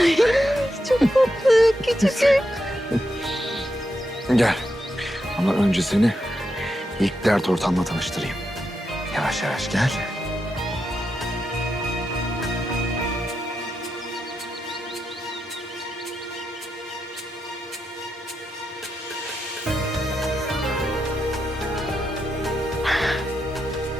Ay çok tatlı küçücük. Gel. Ama önce seni ilk dert ortamla tanıştırayım. Yavaş yavaş gel.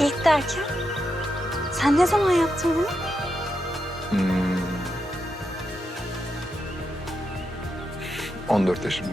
İlk derken? Sen ne zaman yaptın bunu? Hmm. 14 yaşımda.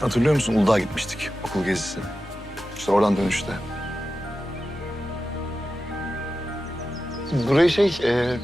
Hatırlıyor musun? Uludağ'a gitmiştik okul gezisi. İşte oradan dönüşte. Burayı şey, e,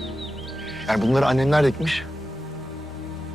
yani bunları annemler dikmiş.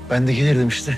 Ben de gelirdim işte.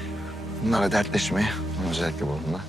Bunlara dertleşmeye, özellikle bununla.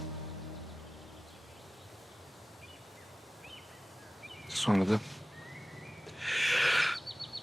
Sonra da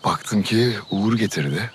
baktım ki Uğur getirdi.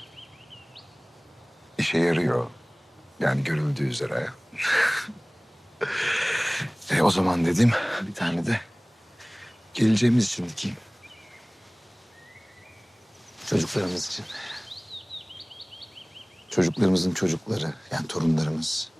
İşe yarıyor. Yani görüldüğü üzere. e, o zaman dedim bir tane de geleceğimiz için dikeyim. Çocuklarımız için. Çocuklarımızın çocukları, yani torunlarımız.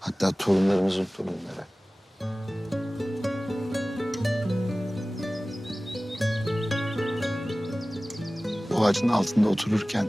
Hatta torunlarımızın torunları. Bu ağacın altında otururken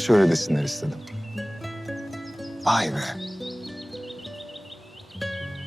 şöyle desinler istedim. Vay be.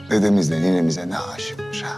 Dedemiz de ninemize ne aşıkmış ha.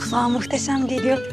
Kulağa muhteşem geliyor.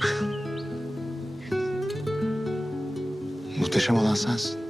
Muhteşem olan sensin.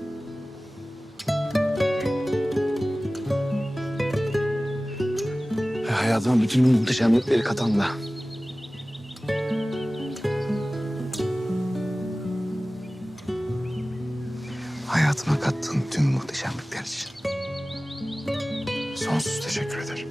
Hayatıma bütün bu muhteşemlikleri katan da. Hayatıma kattığın tüm muhteşemlikler için. Sonsuz teşekkür ederim.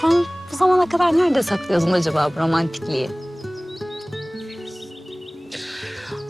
Sen bu zamana kadar nerede saklıyordun acaba bu romantikliği?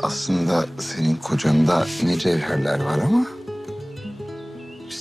Aslında senin kocanda ne cevherler var ama...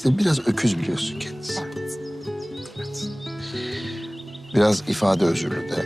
...işte biraz öküz biliyorsun kendisi. Evet. Biraz ifade özürlü de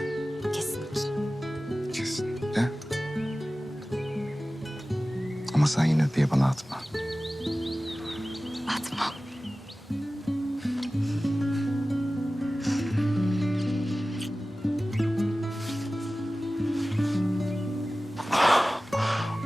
Kesinlikle. kesinlikle. Ama sen yine diye bana atma. Atma.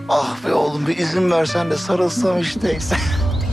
Ah be oğlum bir izin versen de sarılsam işte.